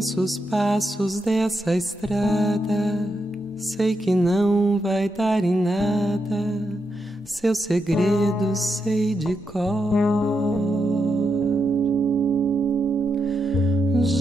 Conheço os passos dessa estrada, sei que não vai dar em nada, seus segredos sei de cor.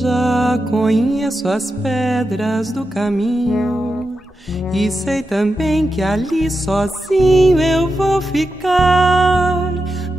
Já conheço as pedras do caminho e sei também que ali sozinho eu vou ficar.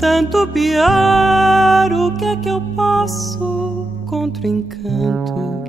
Tanto pior, o que é que eu posso contra o encanto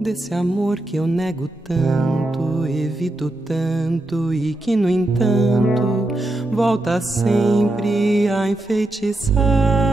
desse amor que eu nego tanto, evito tanto e que, no entanto, volta sempre a enfeitiçar?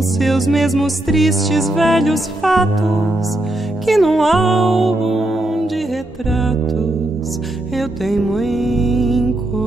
seus mesmos tristes velhos fatos que num álbum de retratos eu tenho em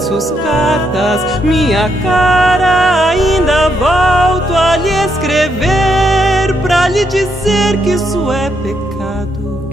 versos, cartas, minha cara. Ainda volto a lhe escrever pra lhe dizer que isso é pecado.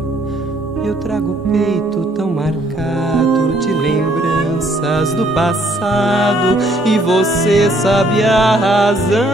Eu trago o peito tão marcado de lembranças do passado e você sabe a razão.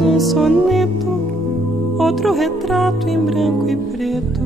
Um soneto outro retrato em branco e preto.